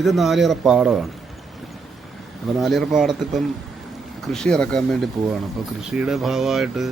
ഇത് നാലിയറ പാടമാണ് അപ്പോൾ നാലിയറ പാടത്തിപ്പം കൃഷി ഇറക്കാൻ വേണ്ടി പോവുകയാണ്. അപ്പോൾ കൃഷിയുടെ ഭാഗമായിട്ട്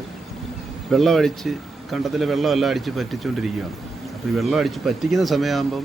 വെള്ളമടിച്ച് കണ്ടത്തിൽ വെള്ളമെല്ലാം അടിച്ച് പറ്റിച്ചുകൊണ്ടിരിക്കുകയാണ് അപ്പോൾ ഈ വെള്ളം അടിച്ച് പറ്റിക്കുന്ന സമയമാകുമ്പം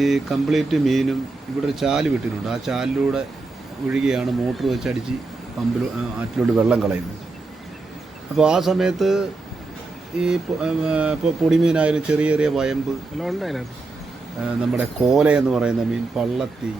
ഈ കംപ്ലീറ്റ് മീനും ഇവിടെ ഒരു ചാൽ വിട്ടിട്ടുണ്ട് ആ ചാലിലൂടെ ഒഴുകിയാണ് മോട്ടർ വെച്ച് അടിച്ച് പമ്പിൽ ആറ്റിലോട്ട് വെള്ളം കളയുന്നത്. അപ്പോൾ ആ സമയത്ത് ഈ പൊടിമീനായാലും ചെറിയ ചെറിയ വയമ്പ് എല്ലാം ഉണ്ടായിരുന്നു നമ്മുടെ കോല എന്ന് പറയുന്ന മീൻ പള്ളത്തി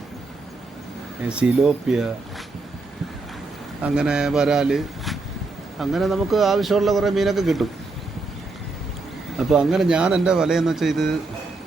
സിലോപ്പിയ അങ്ങനെ വരാൽ അങ്ങനെ നമുക്ക് ആവശ്യമുള്ള കുറേ മീനൊക്കെ കിട്ടും. അപ്പോൾ അങ്ങനെ ഞാൻ എന്റെ വലയെന്ന് വെച്ചാൽ ഇത്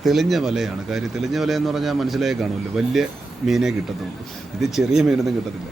തെളിഞ്ഞ വലയാണ്. കാര്യം തെളിഞ്ഞ വലയെന്ന് പറഞ്ഞാൽ മനസ്സിലായി കാണുമല്ലോ വലിയ മീനേ കിട്ടത്തുള്ളൂ. ഇത് ചെറിയ മീനൊന്നും കിട്ടത്തില്ല.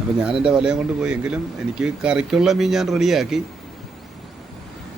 അപ്പോൾ ഞാൻ എന്റെ വലയം കൊണ്ട് പോയി എങ്കിലും എനിക്ക് കറിക്കുള്ള മീൻ ഞാൻ റെഡിയാക്കി.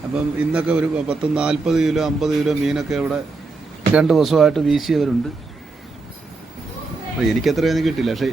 അപ്പം ഇന്നൊക്കെ ഒരു പത്ത് നാൽപ്പത് കിലോ അമ്പത് കിലോ മീനൊക്കെ ഇവിടെ രണ്ട് ദിവസമായിട്ട് വീശിയവരുണ്ട്. അപ്പോൾ എനിക്കത്രയൊന്നും കിട്ടില്ല. പക്ഷേ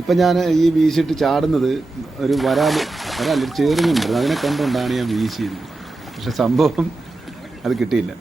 ഇപ്പം ഞാൻ ഈ വീശിട്ട് ചാടുന്നത് ഒരു വരാൽ വരാൽ ഒരു ചേറുന്നുണ്ട് അതിനെ കണ്ടുകൊണ്ടാണ് ഞാൻ വീശിയത്. പക്ഷെ സംഭവം അത് കിട്ടിയില്ല.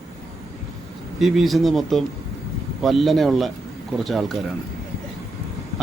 ഈ വീശുന്നത് മൊത്തം വല്ലനെയുള്ള കുറച്ച് ആൾക്കാരാണ്.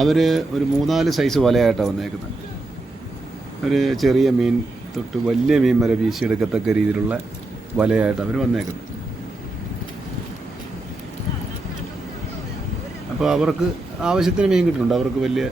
അവർ ഒരു മൂന്നാൽ സൈസ് വലയായിട്ടാണ് വന്നേക്കുന്നത്. ഒരു ചെറിയ മീൻ തൊട്ട് വലിയ മീൻ വരെ വീശിയെടുക്കത്തക്ക രീതിയിലുള്ള വലയായിട്ട് അവർ വന്നേക്കുന്നത്. അപ്പോൾ അവർക്ക് ആവശ്യത്തിന് മീൻ കിട്ടുന്നുണ്ട്. അവർക്ക് വലിയ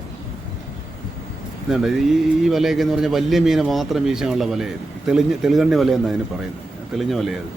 ഇതുണ്ട്. ഈ ഈ വലയൊക്കെ എന്ന് പറഞ്ഞാൽ വലിയ മീനെ മാത്രം വീശാനുള്ള വലയായിരുന്നു തെളിഞ്ഞ തെളികണ്ണി വലയെന്നാണ് അതിന് പറയുന്നത്. തെളിഞ്ഞ വലയത്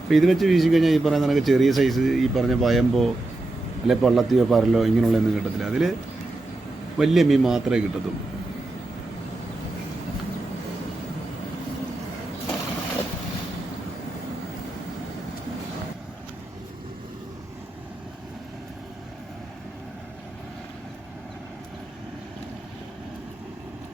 അപ്പോൾ ഇത് വെച്ച് വീശി കഴിഞ്ഞാൽ ഈ പറയുന്ന കണക്ക് ചെറിയ സൈസ് ഈ പറഞ്ഞ വയമ്പോ അല്ലെ പള്ളത്തിയോ പരലോ ഇങ്ങനെയുള്ളതൊന്നും കിട്ടത്തില്ല. അതിൽ വലിയ മീൻ മാത്രമേ കിട്ടത്തുള്ളൂ.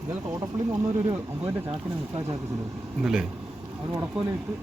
ഇന്നലെ തോട്ടപ്പള്ളിയിൽ നിന്ന് വന്നൊരു ഒമ്പതിന്റെ ചാക്കിന് മുക്കാൽ ചാക്ക് ചിലവ് ഇന്നല്ലേ അവർ ഉടക്കോല ഇട്ട്.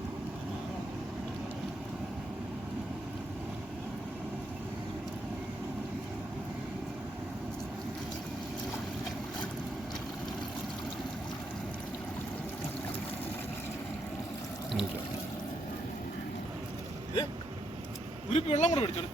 ഒരു വെള്ളം കൂടെ മേടിച്ചോളൂ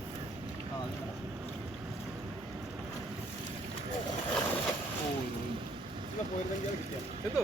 എന്തോ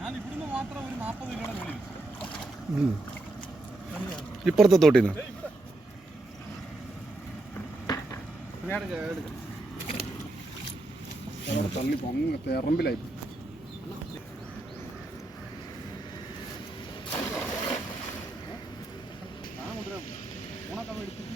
ഞാൻ ഇവിടുന്ന് മാത്രം ഒരു നാൽപ്പത് കിലോയുടെ വെളി ഇപ്പുറത്തെ തള്ളി തെറമ്പിലായി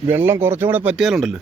വെള്ളം കുറച്ചും കൂടെ പറ്റിയാലുണ്ടല്ലോ.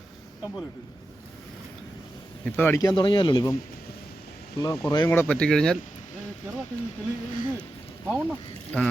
ഇപ്പം അടിക്കാൻ തുടങ്ങിയല്ലോ ഇപ്പം കുറേയും കൂടെ പറ്റിക്കഴിഞ്ഞാൽ ആ.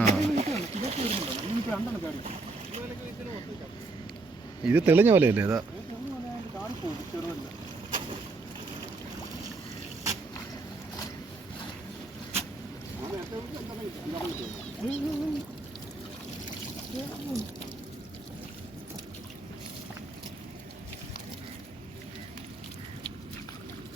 ഇത് തെളിഞ്ഞ പോലെയല്ലേ ഇതാ Thank ചെറുതല്ല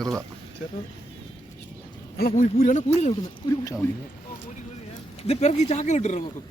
ചെറുതാ. ചെറു അല്ല പൂരി പൂരി അല്ല ഇത് പിറക്ക് ചാക്കിലിട്ടിരുന്നു നമുക്ക്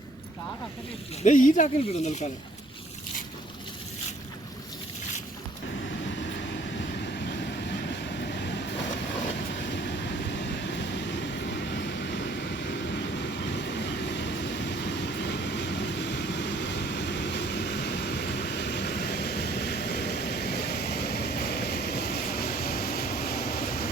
ഈ ചാക്കിലിട്ടിരുന്നു തൽക്കാലം?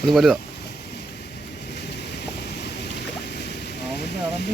അത് വലുതാ. അവന്റെ അറമ്പ്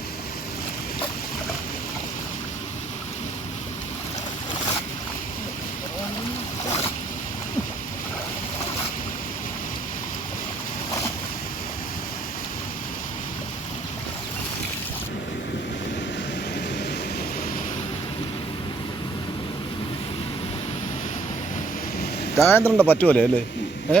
ചായന്ത്രണ്ട പറ്റുമല്ലേ അല്ലേ? ഏ?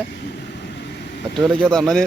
പറ്റുമലയ്ക്കകത്ത് അണ്ണന്?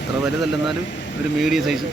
അത്ര വലുതല്ല എന്നാലും ഒരു മീഡിയം സൈസ്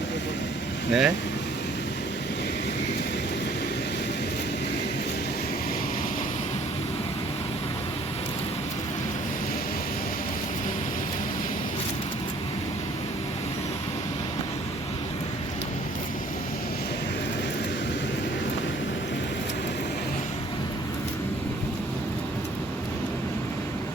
ഏ?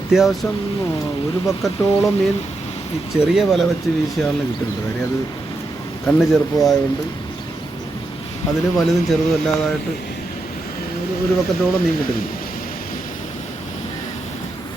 അത്യാവശ്യം ഒരു ബക്കറ്റോളം മീൻ ഈ ചെറിയ വല വെച്ച് വീശിയാളിന് കിട്ടുന്നുണ്ട്. കാര്യം അത് കണ്ണ് ചെറുപ്പമായതുകൊണ്ട് അതിൽ വലുതും ചെറുതും അല്ലാതായിട്ട് ഒരു ഒരു ബക്കറ്റോളം മീൻ കിട്ടുന്നുണ്ട്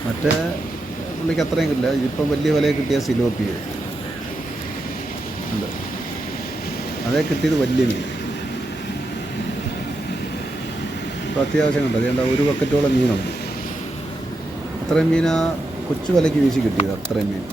മറ്റേ പുള്ളിക്ക് അത്രയും കിട്ടില്ല. ഇതിപ്പം വലിയ വില കിട്ടിയ സിലോപ്പി ഉണ്ട്. അതേ കിട്ടിയത് വലിയ മീൻ. ഇപ്പം അത്യാവശ്യം കണ്ടത് അതുകൊണ്ട് ഒരു ബക്കറ്റോളം മീനുണ്ട്. അത്രയും മീൻ ആ കൊച്ചു വിലയ്ക്ക് വീശി കിട്ടിയത് അത്രയും മീൻ.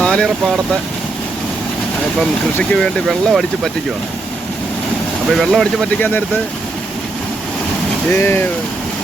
നാലേറെ പാടത്തെ ഇപ്പം കൃഷിക്ക് വേണ്ടി വെള്ളം അടിച്ച് പറ്റിക്കുവാണ് അപ്പോൾ വെള്ളം അടിച്ച് പറ്റിക്കാൻ നേരത്ത് ഈ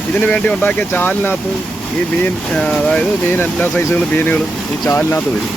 ഇതിന് വേണ്ടി ഉണ്ടാക്കിയ ചാലിനകത്ത് ഈ മീൻ അതായത് മീൻ എല്ലാ സൈസുകളും മീനുകളും ഈ ചാലിനകത്ത് വരും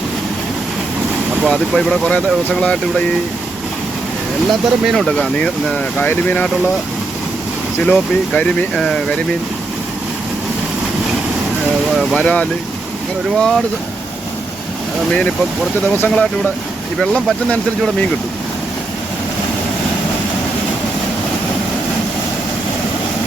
അപ്പോൾ അതിപ്പോൾ ഇവിടെ കുറേ ദിവസങ്ങളായിട്ട് ഇവിടെ ഈ എല്ലാത്തരം മീനുണ്ട്. കായൽ മീനായിട്ടുള്ള സിലോപ്പി കരിമീൻ കരിമീൻ വരാൽ അങ്ങനെ ഒരുപാട് മീൻ ഇപ്പം കുറച്ച് ദിവസങ്ങളായിട്ട് ഇവിടെ ഈ വെള്ളം പറ്റുന്നതനുസരിച്ച് ഇവിടെ മീൻ കിട്ടും.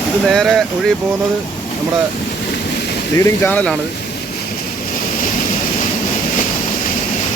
ഇത് നേരെ ഒഴുകി പോകുന്നത് നമ്മുടെ ലീഡിങ് ചാനലാണ്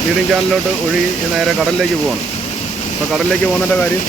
ലീഡിങ് ചാനലിലോട്ട് ഒഴുകി നേരെ കടലിലേക്ക് പോവാണ്. അപ്പോൾ കടലിലേക്ക് പോകുന്നതിന്റെ കാര്യം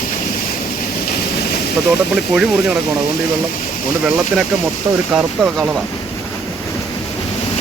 ഇപ്പോൾ തോട്ടപ്പള്ളി കൊഴി മുറിഞ്ഞ് കിടക്കുകയാണ് അതുകൊണ്ട് ഈ വെള്ളം അതുകൊണ്ട് വെള്ളത്തിനൊക്കെ മൊത്തം ഒരു കറുത്ത കളറാണ്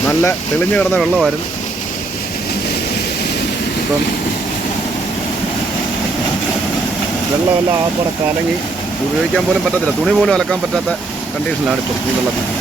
നല്ല തെളിഞ്ഞു കിടന്ന വെള്ളമായിരുന്നു. ഇപ്പം വെള്ളമെല്ലാം ആപ്പടെ കലങ്ങി ഉപയോഗിക്കാൻ പോലും പറ്റത്തില്ല. തുണി പോലും അലക്കാൻ പറ്റാത്ത കണ്ടീഷനിലാണ് ഇപ്പം ഈ വെള്ളത്തിൽ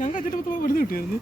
ഞാൻ പത്ത് വെറുതെ കിട്ടിയായിരുന്നു.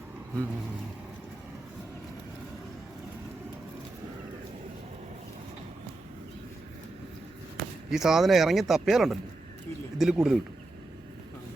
ഈ സാധനം ഇറങ്ങി തപ്പിയാലുണ്ടല്ലോ. ഇതിൽ കൂടുതൽ കിട്ടും.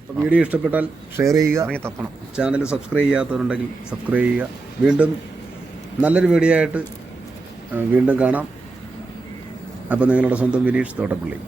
അപ്പോൾ വീഡിയോ ഇഷ്ടപ്പെട്ടാൽ ഷെയർ ചെയ്യുക. ഇറങ്ങി തപ്പണം. ചാനൽ സബ്സ്ക്രൈബ് ചെയ്യാത്തവരുണ്ടെങ്കിൽ സബ്സ്ക്രൈബ് ചെയ്യുക. വീണ്ടും നല്ലൊരു വീഡിയോ ആയിട്ട് വീണ്ടും കാണാം. അപ്പോൾ നിങ്ങളുടെ സ്വന്തം വിനീഷ് തോട്ടപ്പള്ളി.